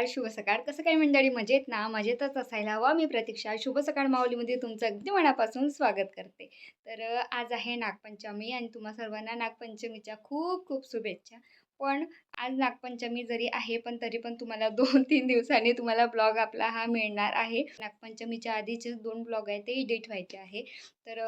सकाळ शुभ सकाळ. कसं काय मंडळी? मजेत ना? मजेतच असायला हवा. मी प्रतीक्षा. शुभ सकाळ माऊलीमध्ये तुमचं अगदी मनापासून स्वागत करते. तर आज आहे नागपंचमी आणि तुम्हा सर्वांना नागपंचमीच्या खूप खूप शुभेच्छा. पण आज नागपंचमी जरी आहे पण तरी पण तुम्हाला दोन तीन दिवसांनी तुम्हाला ब्लॉग आपला हा मिळणार आहे. नागपंचमीच्या आधीचे दोन ब्लॉग आहे ते एडिट व्हायचे आहे. तर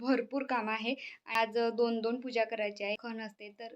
भरपूर काम आहे. आज दोन दोन पूजा करायची आहे. खण असते. तर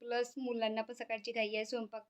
प्लस मुलांना पण सकाळची घाई आहे. स्वयंपाक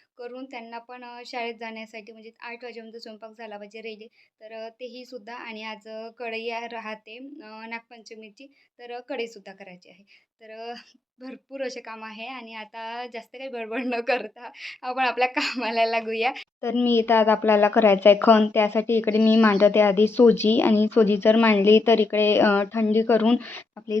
करून त्यांना पण शाळेत जाण्यासाठी म्हणजे आठ वाजेपर्यंत स्वयंपाक झाला पाहिजे रेडी. तर तेही सुद्धा आणि आज कढई राहते नागपंचमीची. तर कढईसुद्धा करायची आहे. तर भरपूर असे काम आहे आणि आता जास्त काही बडबड न करता आपण आपल्या कामाला लागूया. तर मी इथं आज आपल्याला करायचं आहे खण. त्यासाठी इकडे मी मांडते आधी सोजी आणि सोजी जर मांडली तर इकडे थंडी करून आपली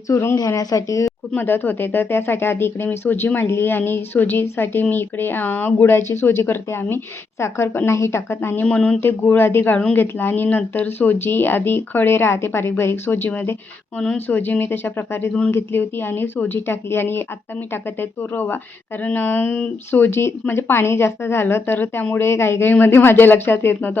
चुरून घेण्यासाठी खूप मदत होते. तर त्यासाठी आधी इकडे मी सोजी मांडली आणि सोजीसाठी मी इकडे गुळाची सोजी करते आम्ही. साखर नाही टाकत आणि म्हणून ते गुळ आधी गाळून घेतला आणि नंतर सोजी आधी खडे राहते बारीक बारीक सोजीमध्ये. म्हणून सोजी मी तशा प्रकारे धुवून घेतली होती आणि सोजी टाकली आणि आत्ता मी टाकत आहे तो रवा. कारण सोजी म्हणजे पाणी जास्त झालं तर त्यामुळे घाईघाईमध्ये माझ्या लक्षात येत नव्हतं.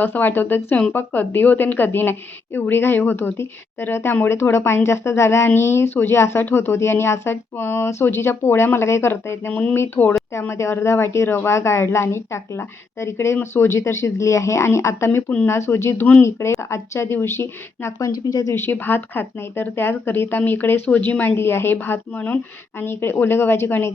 असं वाटत होतं की स्वयंपाक कधी होते आणि कधी नाही. एवढी घाई होत होती. तर त्यामुळे थोडं पाणी जास्त झालं आणि सोजी आसट होत होती आणि असं सोजीच्या पोळ्या मला काही करता येत नाही. म्हणून मी थोडं त्यामध्ये अर्धा वाटी रवा गाळला आणि टाकला. तर इकडे सोजी तर शिजली आहे आणि आता मी पुन्हा सोजी धुवून इकडे आजच्या दिवशी नागपंचमीच्या दिवशी भात खात नाही. तर त्याकरिता मी इकडे सोजी मांडली आहे भात म्हणून आणि इकडे ओल्या गव्हाची कणिक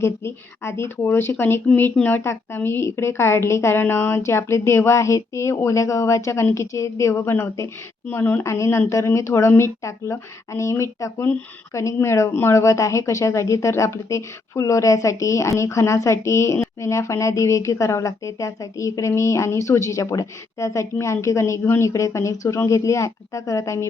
घेतली. आधी थोडीशी कणिक मीठ न टाकता मी इकडे काढली कारण जे आपले देवं आहे ते ओल्या गव्हाच्या कणिकेचे देवं बनवते म्हणून आणि नंतर मी थोडं मीठ टाकलं. आणि मीठ टाकून कणिक मिळव मळवत आहे. कशासाठी? तर आपलं ते फुलोऱ्यासाठी आणि खणासाठी वेण्या फण्या दिवे करावं लागते. त्यासाठी इकडे मी आणि सोजीच्या पोळ्या त्यासाठी मी आणखी कणिक घेऊन इकडे कणिक चुरून घेतली. आता करत आहे मी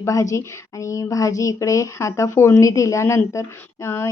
भाजी आणि भाजी इकडे आता फोडणी दिल्यानंतर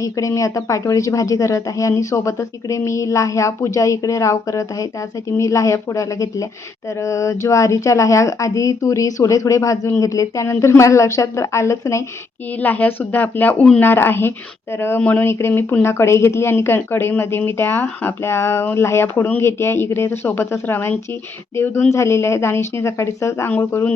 इकडे मी आता पाटवडीची भाजी करत आहे आणि सोबतच इकडे मी लाह्या पूजा इकडे राव करत आहे. त्यासाठी मी लाह्या फोडायला घेतल्या. तर ज्वारीच्या लाह्या आधी तुरी सोडे थोडे भाजून घेतले. त्यानंतर मला लक्षात तर आलंच नाही की लाह्यासुद्धा आपल्या उडणार आहे. तर म्हणून इकडे मी पुन्हा कढई घेतली आणि क कढईमध्ये मी त्या आपल्या लाह्या फोडून घेते. आहे इकडे तर सोबतच रवांची देवधून झालेली आहे. दानिशने सकाळीच आंघोळ करून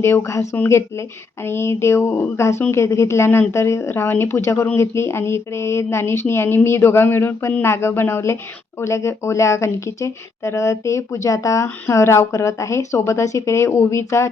देव घासून घेतले. आणि देव घासून घेत घेतल्यानंतर रावांनी पूजा करून घेतली. आणि इकडे दानिशनी आणि मी दोघा मिळून पण नागं बनवले ओल्या ग ओल्या कणकीचे तर ते पूजा आता राव करत आहे. सोबतच इकडे ओवीचा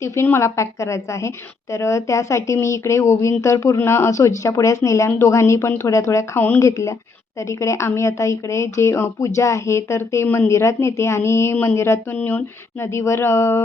टिफिन मला पॅक करायचा आहे. तर त्यासाठी मी इकडे ओवीन तर पूर्ण सोजीच्या पुढ्याच नेल्या आणि दोघांनी पण थोड्या थोड्या खाऊन घेतल्या. तर इकडे आम्ही आता इकडे जे पूजा आहे तर ते मंदिरात नेते आणि मंदिरातून नेऊन नदीवर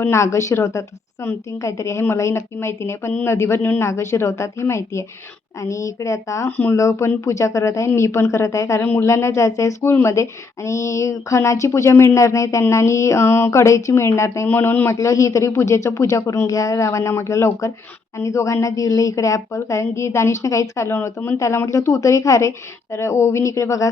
नागं शिरवतात. समथिंग काहीतरी आहे मलाही नक्की माहिती नाही पण नदीवर नेऊन नागं शिरवतात हे माहिती आहे. आणि इकडे आता मुलं पण पूजा करत आहे मी पण करत आहे. कारण मुलांना जायचं आहे स्कूलमध्ये आणि खणाची पूजा मिळणार नाही त्यांना आणि कढईची मिळणार नाही. म्हणून म्हटलं ही तरी पूजेचं पूजा करून घ्या रावांना म्हटलं लवकर. आणि दोघांना दिले इकडे ॲपल कारण की दानिशने काहीच खाल्लं नव्हतं. म्हणून त्याला म्हटलं तू तरी खा रे. तर ओवीन इकडे बघा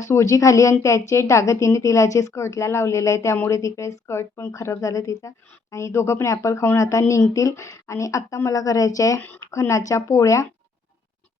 सोजी खाली आणि त्याचे डाग तिने तिला जे स्कर्टला लावलेलं आहे त्यामुळे तिकडे स्कर्ट पण खराब झालं तिचा. आणि दोघं पण ॲपल खाऊन आता निघतील. आणि आत्ता मला करायचे आहे खणाच्या पोळ्या.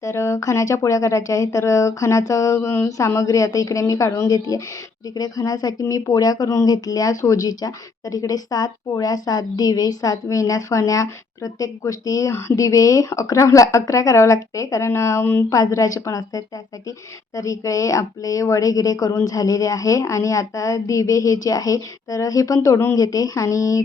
तर खणाच्या पोळ्या करायच्या आहे तर खणाचं सामग्री आता इकडे मी काढून घेतली आहे. तर इकडे खणासाठी मी पोळ्या करून घेतल्या सोजीच्या. तर इकडे सात पोळ्या सात दिवे सात वेण्या फण्या प्रत्येक गोष्टी दिवे अकरा ला अकरा करावं लागते. कारण पाजराचे पण असतात त्यासाठी. तर इकडे आपले वडे गिडे करून झालेले आहे. आणि आता दिवे हे जे आहे तर हे पण तोडून घेते. आणि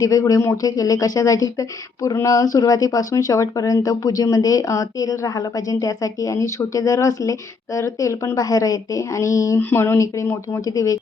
दिवे थोडे मोठे केले कशासाठी? तर पूर्ण सुरुवातीपासून शेवटपर्यंत पूजेमध्ये तेल राहिलं पाहिजे. त्यासाठी आणि छोटे जर असले तर तेल पण बाहेर येते आणि म्हणून इकडे मोठे मोठे दिवे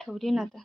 ठेवली ना आता.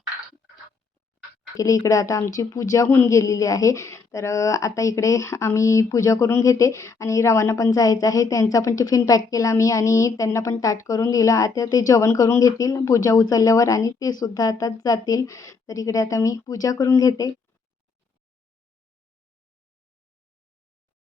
केली इकडे आता आमची पूजा होऊन गेलेली आहे. तर आता इकडे आम्ही पूजा करून घेते आणि रावांना पण जायचं आहे. त्यांचा पण टिफिन पॅक केला मी आणि त्यांना पण ताट करून दिलं. आता ते जेवण करून घेतील. पूजा उचलल्यावर आणि ते सुद्धा आता जातील. तर इकडे आता मी पूजा करून घेते.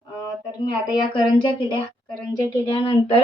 तर मी आता या करंज्या केल्या. करंज्या केल्यानंतर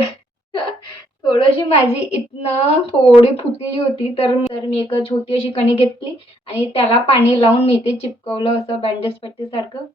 थोडीशी माझी इथनं थोडी फुटली होती तर तर मी एक छोटी अशी कणी घेतली आणि त्याला पाणी लावून मी ते चिपकवलं असं बँडेज पट्टीसारखं.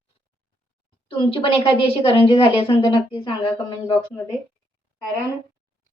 तुमची पण एखादी अशी करंजी झाली असेल तर नक्की सांगा कमेंट बॉक्समध्ये कारण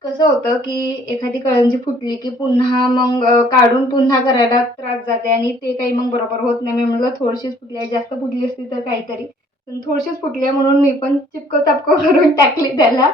कसं होतं की एखादी करंजी फुटली की पुन्हा मग काढून पुन्हा करायला त्रास जाते आणि ते काही मग बरोबर होत नाही. मी म्हटलं थोडीशीच फुटली आहे जास्त फुटली असती तर काहीतरी. थोडीशीच फुटली आहे म्हणून मी पण चिपकं चापको करून टाकली त्याला.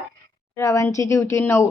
रावांची ड्युटी नऊ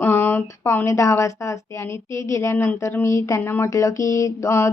पावणे दहा वाजता असते आणि ते गेल्यानंतर मी त्यांना म्हटलं की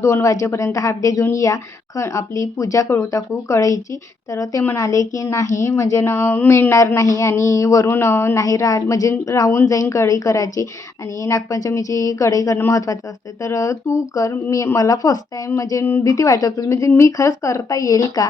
दोन वाजेपर्यंत हाफ डे घेऊन या. ख आपली पूजा करू टाकू कढईची तर ते म्हणाले की नाही म्हणजे न मिळणार नाही आणि वरून नाही राह म्हणजे राहून जाईन कढई करायची आणि नागपंचमीची कढई करणं महत्त्वाचं असते. तर तू कर मी मला फर्स्ट टाईम म्हणजे भीती वाटत होती. म्हणजे मी खरंच करता येईल का?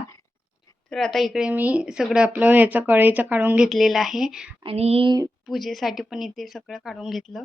तर आता इकडे मी सगळं आपलं ह्याचं कढईचं काढून घेतलेलं आहे आणि पूजेसाठी पण इथे सगळं काढून घेतलं.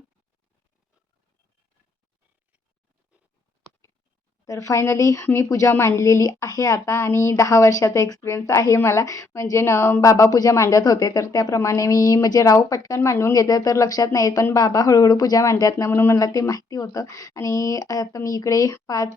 तर फायनली मी पूजा मांडलेली आहे आता आणि दहा वर्षाचा एक्सपिरियन्स आहे मला. म्हणजे न बाबा पूजा मांडत होते तर त्याप्रमाणे मी म्हणजे राव पटकन मांडून घेते तर लक्षात नाही पण बाबा हळूहळू पूजा मांडतात ना म्हणून मला ते माहिती होतं. आणि आता मी इकडे पाच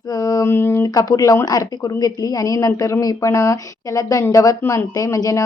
कापूर लावून आरती करून घेतली आणि नंतर मी पण त्याला दंडवत म्हणते. म्हणजे न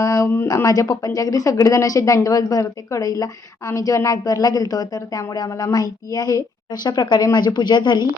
माझ्या पप्पांच्या घरी सगळेजण असे दंडवत भरते कढईला. आम्ही जेव्हा नागबरला गेलतो तर त्यामुळे आम्हाला माहिती आहे. अशा प्रकारे माझी पूजा झाली.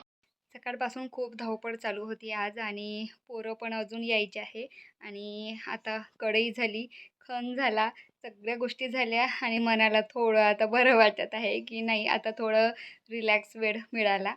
सकाळपासून खूप धावपळ चालू होती आज आणि पोरं पण अजून यायचे आहे आणि आता कढई झाली खण झाला. सगळ्या गोष्टी झाल्या आणि मनाला थोडं आता बरं वाटत आहे की नाही आता थोडं रिलॅक्स वेळ मिळाला.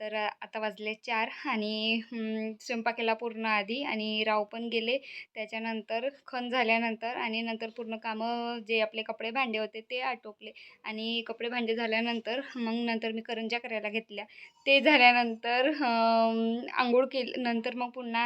तर आता वाजले चार आणि हं, स्वयंपाक केला पूर्ण आधी आणि राव पण गेले. त्याच्यानंतर खण झाल्यानंतर आणि नंतर पूर्ण कामं जे आपले कपडे भांडे होते ते आटोपले. आणि कपडे भांडे झाल्यानंतर मग नंतर मी करंजा करायला घेतल्या. ते झाल्यानंतर आंघोळ केली. नंतर मग पुन्हा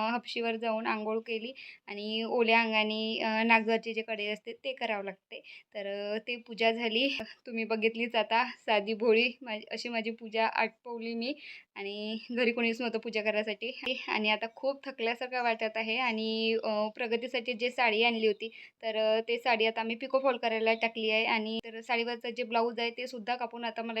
हपशीवर जाऊन आंघोळ केली आणि ओल्या अंगाने अं, जे कडे असते ते करावं लागते. तर ते पूजा झाली. तुम्ही बघितलीच आता साधी भोळी माझी अशी माझी पूजा आटपवली मी. आणि घरी कोणीच नव्हतं पूजा करायसाठी आणि आता खूप थकल्यासारखं वाटत आहे. आणि प्रगतीसाठी जे साडी आणली होती तर ते साडी आता मी पिको फॉल करायला टाकली आहे. आणि तर साडीवरचं जे ब्लाऊज आहे ते सुद्धा कापून आता मला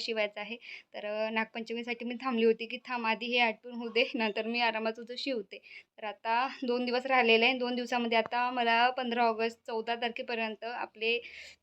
शिवायचं आहे. तर नागपंचमीसाठी मी थांबली होती की थांब आधी हे आटपून होऊ दे. नंतर मी आरामात तुझं शिवते. तर आता दोन दिवस राहिलेले आहे दोन दिवसामध्ये आता मला पंधरा ऑगस्ट चौदा तारखेपर्यंत आपले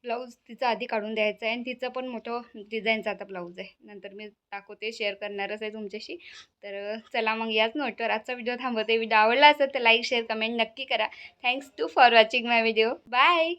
ब्लाऊज तिचं आधी काढून द्यायचं आहे आणि तिचं पण मोठं डिझाईनचा आता ब्लाऊज आहे. नंतर मी दाखवते शेअर करणारच आहे तुमच्याशी. तर चला मग याच नोटवर आजचा व्हिडिओ थांबवते. व्हिडिओ आवडला असेल तर लाईक शेअर कमेंट नक्की करा. Thanks to for watching my video bye